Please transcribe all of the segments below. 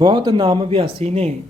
ਬਹੁਤ ਨਾਮ ਅਭਿਆਸੀ ਨੇ,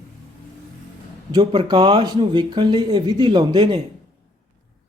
ਜੋ ਪ੍ਰਕਾਸ਼ ਨੂੰ ਵੇਖਣ ਲਈ ਇਹ ਵਿਧੀ ਲਾਉਂਦੇ ਨੇ,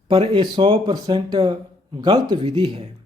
ਪਰ ਇਹ 100% ਗਲਤ ਵਿਧੀ ਹੈ।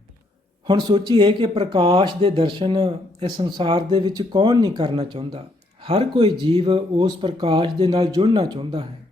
ਹੁਣ ਸੋਚੀਏ ਕਿ ਪ੍ਰਕਾਸ਼ ਦੇ ਦਰਸ਼ਨ ਇਸ ਸੰਸਾਰ ਦੇ ਵਿੱਚ ਕੌਣ ਨਹੀਂ ਕਰਨਾ ਚਾਹੁੰਦਾ? ਹਰ ਕੋਈ ਜੀਵ ਉਸ ਪ੍ਰਕਾਸ਼ ਦੇ ਨਾਲ ਜੁੜਨਾ ਚਾਹੁੰਦਾ ਹੈ।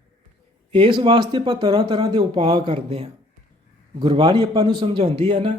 ਇਸ ਵਾਸਤੇ ਆਪਾਂ ਤਰ੍ਹਾਂ ਤਰ੍ਹਾਂ ਦੇ ਉਪਾਅ ਕਰਦੇ ਹਾਂ। ਗੁਰਬਾਣੀ ਆਪਾਂ ਨੂੰ ਸਮਝਾਉਂਦੀ ਹੈ ਨਾ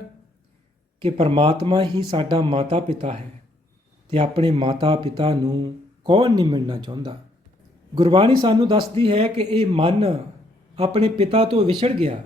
ਕਿ ਪਰਮਾਤਮਾ ਹੀ ਸਾਡਾ ਮਾਤਾ ਪਿਤਾ ਹੈ। ਤੇ ਆਪਣੇ ਮਾਤਾ ਪਿਤਾ ਨੂੰ ਕੌਣ ਨਹੀਂ ਮਿਲਣਾ ਚਾਹੁੰਦਾ? ਗੁਰਬਾਣੀ ਸਾਨੂੰ ਦੱਸਦੀ ਹੈ ਕਿ ਇਹ ਮਨ ਆਪਣੇ ਪਿਤਾ ਤੋਂ ਵਿਛੜ ਗਿਆ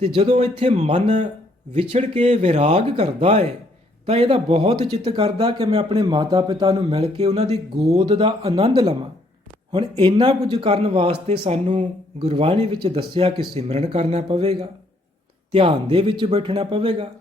ਤੇ ਜਦੋਂ ਇੱਥੇ ਮਨ ਵਿਛੜ ਕੇ ਵਿਰਾਗ ਕਰਦਾ ਹੈ, ਤਾਂ ਇਹਦਾ ਬਹੁਤ ਚਿੱਤ ਕਰਦਾ ਕਿ ਮੈਂ ਆਪਣੇ ਮਾਤਾ ਪਿਤਾ ਨੂੰ ਮਿਲ ਕੇ ਉਹਨਾਂ ਦੀ ਗੋਦ ਦਾ ਆਨੰਦ ਲਵਾਂ। ਹੁਣ ਇੰਨਾ ਕੁਝ ਕਰਨ ਵਾਸਤੇ ਸਾਨੂੰ ਗੁਰਬਾਣੀ ਵਿੱਚ ਦੱਸਿਆ ਕਿ ਸਿਮਰਨ ਕਰਨਾ ਪਵੇਗਾ, ਧਿਆਨ ਦੇ ਵਿੱਚ ਬੈਠਣਾ ਪਵੇਗਾ,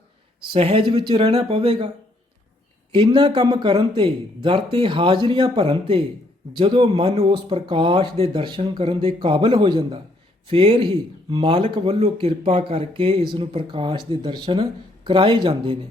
ਸਹਿਜ ਵਿੱਚ ਰਹਿਣਾ ਪਵੇਗਾ। ਇੰਨਾ ਕੰਮ ਕਰਨ ਤੇ, ਦਰ ਤੇ ਹਾਜ਼ਰੀਆਂ ਭਰਨ ਤੇ ਜਦੋਂ ਮਨ ਉਸ ਪ੍ਰਕਾਸ਼ ਦੇ ਦਰਸ਼ਨ ਕਰਨ ਦੇ ਕਾਬਲ ਹੋ ਜਾਂਦਾ, ਫੇਰ ਹੀ ਮਾਲਕ ਵੱਲੋਂ ਕਿਰਪਾ ਕਰਕੇ ਇਸ ਨੂੰ ਪ੍ਰਕਾਸ਼ ਦੇ ਦਰਸ਼ਨ ਕਰਾਏ ਜਾਂਦੇ ਨੇ।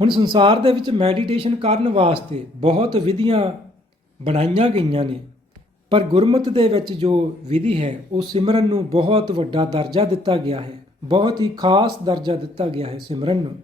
ਹੁਣ ਸੰਸਾਰ ਦੇ ਵਿੱਚ ਮੈਡੀਟੇਸ਼ਨ ਕਰਨ ਵਾਸਤੇ ਬਹੁਤ ਵਿਧੀਆਂ ਬਣਾਈਆਂ ਗਈਆਂ ਨੇ, ਪਰ ਗੁਰਮਤ ਦੇ ਵਿੱਚ ਜੋ ਵਿਧੀ ਹੈ, ਉਹ ਸਿਮਰਨ ਨੂੰ ਬਹੁਤ ਵੱਡਾ ਦਰਜਾ ਦਿੱਤਾ ਗਿਆ ਹੈ, ਬਹੁਤ ਹੀ ਖਾਸ ਦਰਜਾ ਦਿੱਤਾ ਗਿਆ ਹੈ ਸਿਮਰਨ ਨੂੰ।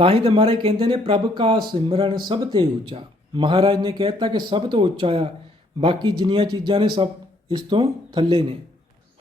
ਤਾਂ ਹੀ ਤਾਂ ਮਹਾਰਾਜ ਕਹਿੰਦੇ ਨੇ, ਪ੍ਰਭ ਕਾ ਸਿਮਰਨ ਸਭ ਤੇ ਉੱਚਾ। ਮਹਾਰਾਜ ਨੇ ਕਹਿਤਾ ਕਿ ਸਭ ਤੋਂ ਉੱਚਾ ਆ, ਬਾਕੀ ਜਿੰਨੀਆਂ ਚੀਜ਼ਾਂ ਨੇ ਸਭ ਇਸ ਤੋਂ ਥੱਲੇ ਨੇ।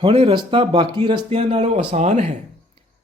ਹੁਣ ਇਹ ਰਸਤਾ ਬਾਕੀ ਰਸਤਿਆਂ ਨਾਲੋਂ ਆਸਾਨ ਹੈ,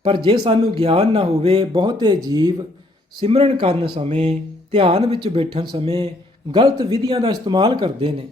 ਪਰ ਜੇ ਸਾਨੂੰ ਗਿਆਨ ਨਾ ਹੋਵੇ, ਬਹੁਤੇ ਜੀਵ ਸਿਮਰਨ ਕਰਨ ਸਮੇਂ, ਧਿਆਨ ਵਿੱਚ ਬੈਠਣ ਸਮੇਂ ਗਲਤ ਵਿਧੀਆਂ ਦਾ ਇਸਤੇਮਾਲ ਕਰਦੇ ਨੇ।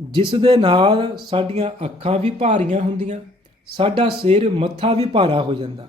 ਜਿਸ ਦੇ ਨਾਲ ਸਾਡੀਆਂ ਅੱਖਾਂ ਵੀ ਭਾਰੀਆਂ ਹੁੰਦੀਆਂ, ਸਾਡਾ ਸਿਰ ਮੱਥਾ ਵੀ ਭਾਰਾ ਹੋ ਜਾਂਦਾ।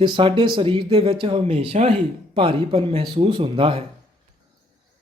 ਤੇ ਸਾਡੇ ਸਰੀਰ ਦੇ ਵਿੱਚ ਹਮੇਸ਼ਾ ਹੀ ਭਾਰੀਪਨ ਮਹਿਸੂਸ ਹੁੰਦਾ ਹੈ।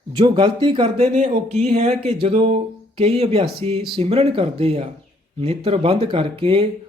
ਜੋ ਗਲਤੀ ਕਰਦੇ ਨੇ, ਉਹ ਕੀ ਹੈ ਕਿ ਜਦੋਂ ਕਈ ਅਭਿਆਸੀ ਸਿਮਰਨ ਕਰਦੇ ਆ, ਨੇਤਰ ਬੰਦ ਕਰਕੇ,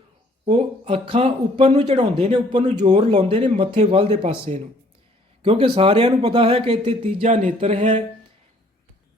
ਉਹ ਅੱਖਾਂ ਉੱਪਰ ਨੂੰ ਚੜਾਉਂਦੇ ਨੇ, ਉੱਪਰ ਨੂੰ ਜ਼ੋਰ ਲਾਉਂਦੇ ਨੇ ਮੱਥੇ ਵੱਲ ਦੇ ਪਾਸੇ ਨੂੰ। ਕਿਉਂਕਿ ਸਾਰਿਆਂ ਨੂੰ ਪਤਾ ਹੈ ਕਿ ਇੱਥੇ ਤੀਜਾ ਨੇਤਰ ਹੈ।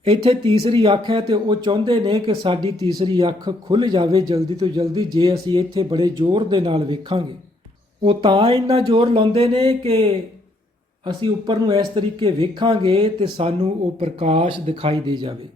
ਇੱਥੇ ਤੀਸਰੀ ਅੱਖ ਹੈ ਤੇ ਉਹ ਚਾਹੁੰਦੇ ਨੇ ਕਿ ਸਾਡੀ ਤੀਸਰੀ ਅੱਖ ਖੁੱਲ ਜਾਵੇ ਜਲਦੀ ਤੋਂ ਜਲਦੀ, ਜੇ ਅਸੀਂ ਇੱਥੇ ਬੜੇ ਜ਼ੋਰ ਦੇ ਨਾਲ ਵੇਖਾਂਗੇ। ਉਹ ਤਾਂ ਇੰਨਾ ਜ਼ੋਰ ਲਾਉਂਦੇ ਨੇ ਕਿ ਅਸੀਂ ਉੱਪਰ ਨੂੰ ਇਸ ਤਰੀਕੇ ਵੇਖਾਂਗੇ ਤੇ ਸਾਨੂੰ ਉਹ ਪ੍ਰਕਾਸ਼ ਦਿਖਾਈ ਦੇ ਜਾਵੇ।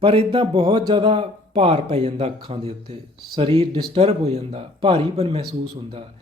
ਪਰ ਇਦਾਂ ਬਹੁਤ ਜ਼ਿਆਦਾ ਭਾਰ ਪੈ ਜਾਂਦਾ ਅੱਖਾਂ ਦੇ ਉੱਤੇ। ਸਰੀਰ ਡਿਸਟਰਬ ਹੋ ਜਾਂਦਾ, ਭਾਰੀਪਨ ਮਹਿਸੂਸ ਹੁੰਦਾ।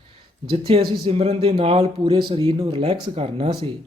ਜਿੱਥੇ ਅਸੀਂ ਸਿਮਰਨ ਦੇ ਨਾਲ ਪੂਰੇ ਸਰੀਰ ਨੂੰ ਰਿਲੈਕਸ ਕਰਨਾ ਸੀ,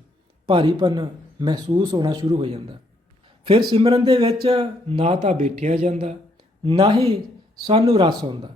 ਭਾਰੀਪਨ ਮਹਿਸੂਸ ਹੋਣਾ ਸ਼ੁਰੂ ਹੋ ਜਾਂਦਾ। ਫਿਰ ਸਿਮਰਨ ਦੇ ਵਿੱਚ ਨਾ ਤਾਂ ਬੈਠਿਆ ਜਾਂਦਾ, ਨਾ ਹੀ ਸਾਨੂੰ ਰਸ ਆਉਂਦਾ।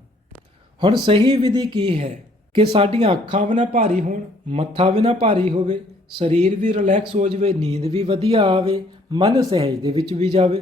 ਹੁਣ ਸਹੀ ਵਿਧੀ ਕੀ ਹੈ? ਕਿ ਸਾਡੀਆਂ ਅੱਖਾਂ ਵੀ ਨਾ ਭਾਰੀ ਹੋਣ, ਮੱਥਾ ਵੀ ਨਾ ਭਾਰੀ ਹੋਵੇ, ਸਰੀਰ ਵੀ ਰਿਲੈਕਸ ਹੋ ਜਾਵੇ, ਨੀਂਦ ਵੀ ਵਧੀਆ ਆਵੇ, ਮਨ ਸਹਿਜ ਦੇ ਵਿੱਚ ਵੀ ਜਾਵੇ।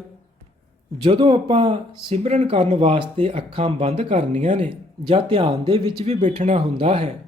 ਜਦੋਂ ਆਪਾਂ ਸਿਮਰਨ ਕਰਨ ਵਾਸਤੇ ਅੱਖਾਂ ਬੰਦ ਕਰਨੀਆਂ ਨੇ ਜਾਂ ਧਿਆਨ ਦੇ ਵਿੱਚ ਵੀ ਬੈਠਣਾ ਹੁੰਦਾ ਹੈ,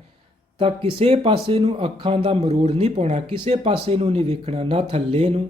ਤਾਂ ਕਿਸੇ ਪਾਸੇ ਨੂੰ ਅੱਖਾਂ ਦਾ ਮਰੋੜ ਨਹੀਂ ਪਾਉਣਾ, ਕਿਸੇ ਪਾਸੇ ਨੂੰ ਨਹੀਂ ਵੇਖਣਾ, ਨਾ ਥੱਲੇ ਨੂੰ,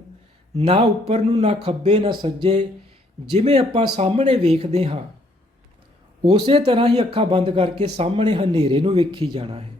ਨਾ ਉੱਪਰ ਨੂੰ, ਨਾ ਖੱਬੇ, ਨਾ ਸੱਜੇ, ਜਿਵੇਂ ਆਪਾਂ ਸਾਹਮਣੇ ਵੇਖਦੇ ਹਾਂ ਉਸੇ ਤਰ੍ਹਾਂ ਹੀ ਅੱਖਾਂ ਬੰਦ ਕਰਕੇ ਸਾਹਮਣੇ ਹਨੇਰੇ ਨੂੰ ਵੇਖੀ ਜਾਣਾ ਹੈ।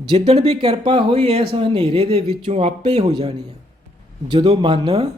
ਜਿੱਦਣ ਵੀ ਕਿਰਪਾ ਹੋਈ, ਇਸ ਹਨੇਰੇ ਦੇ ਵਿੱਚੋਂ ਆਪੇ ਹੋ ਜਾਣੀ ਹੈ। ਜਦੋਂ ਮਨ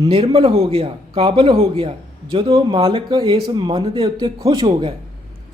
ਨਿਰਮਲ ਹੋ ਗਿਆ, ਕਾਬਲ ਹੋ ਗਿਆ, ਜਦੋਂ ਮਾਲਕ ਇਸ ਮਨ ਦੇ ਉੱਤੇ ਖੁਸ਼ ਹੋ ਗਿਆ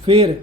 ਫਿਰ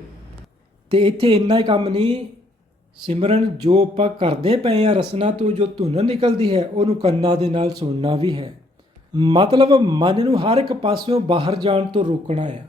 ਤੇ ਇੱਥੇ ਇੰਨਾ ਹੀ ਕੰਮ ਨਹੀਂ, ਸਿਮਰਨ, ਜੋ ਆਪਾਂ ਕਰਦੇ ਪਏ ਆ ਰਸਨਾ ਤੋਂ ਜੋ ਧੁਨ ਨਿਕਲਦੀ ਹੈ, ਉਹਨੂੰ ਕੰਨਾਂ ਦੇ ਨਾਲ ਸੁਣਨਾ ਵੀ ਹੈ। ਮਤਲਬ ਮਨ ਨੂੰ ਹਰ ਇੱਕ ਪਾਸਿਓਂ ਬਾਹਰ ਜਾਣ ਤੋਂ ਰੋਕਣਾ ਹੈ।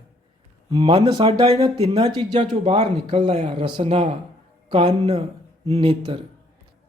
ਮਨ ਸਾਡਾ ਇਹਨਾਂ ਤਿੰਨਾਂ ਚੀਜ਼ਾਂ ਚੋਂ ਬਾਹਰ ਨਿਕਲਦਾ ਆ, ਰਸਨਾ, ਕੰਨ, ਨੇਤਰ।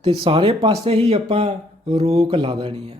ਤੇ ਸਾਰੇ ਪਾਸੇ ਹੀ ਆਪਾਂ ਰੋਕ ਲਾ ਦੇਣੀ ਆ।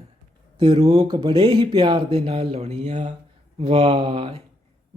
ਤੇ ਰੋਕ ਬੜੇ ਹੀ ਪਿਆਰ ਦੇ ਨਾਲ ਲਾਉਣੀ ਆ। ਵਾਹਿ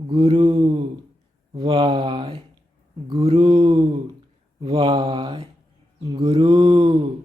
ਗੁਰੂ ਵਾਹਿ ਗੁਰੂ ਵਾਹਿ ਗੁਰੂ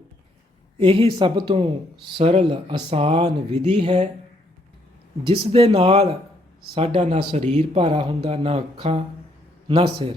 ਇਹ ਸਭ ਤੋਂ ਸਰਲ, ਆਸਾਨ ਵਿਧੀ ਹੈ ਜਿਸ ਦੇ ਨਾਲ ਸਾਡਾ ਨਾ ਸਰੀਰ ਭਾਰਾ ਹੁੰਦਾ, ਨਾ ਅੱਖਾਂ, ਨਾ ਸਿਰ।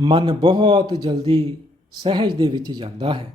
ਮਨ ਬਹੁਤ ਜਲਦੀ ਸਹਿਜ ਦੇ ਵਿੱਚ ਜਾਂਦਾ ਹੈ।